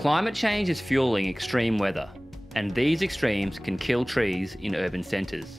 Climate change is fueling extreme weather, and these extremes can kill trees in urban centres.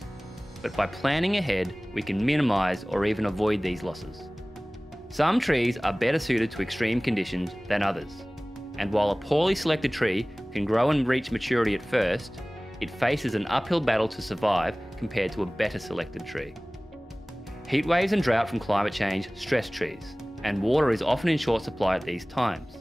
But by planning ahead, we can minimise or even avoid these losses. Some trees are better suited to extreme conditions than others, and while a poorly selected tree can grow and reach maturity at first, it faces an uphill battle to survive compared to a better selected tree. Heat waves and drought from climate change stress trees, and water is often in short supply at these times.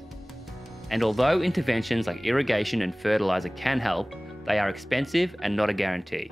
And although interventions like irrigation and fertiliser can help, they are expensive and not a guarantee.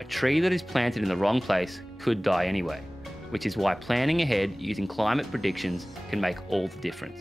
A tree that is planted in the wrong place could die anyway, which is why planning ahead using climate predictions can make all the difference.